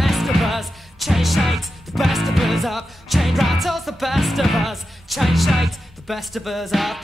us Chain shakes, the best of us up. Chain rattles the best of us. Chain shakes the best of us up.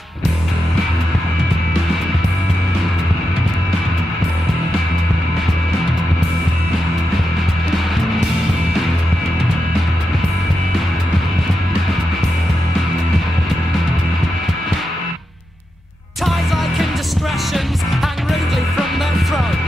Ties like indiscretions hang rudely from their throats.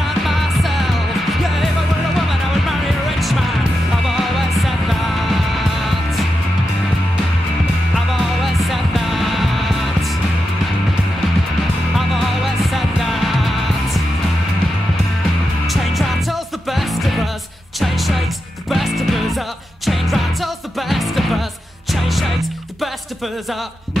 Us rattles the best of us. Change shakes the best of us up.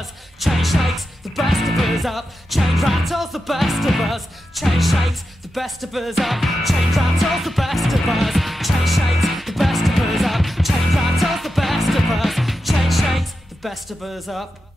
Us. Change shakes the best of us up. Change rattles the best of us. Change shakes the best of us up. Change rattles the best of us. Change shakes the best of us up. Change rattles the best of us. Change shakes the best of us up.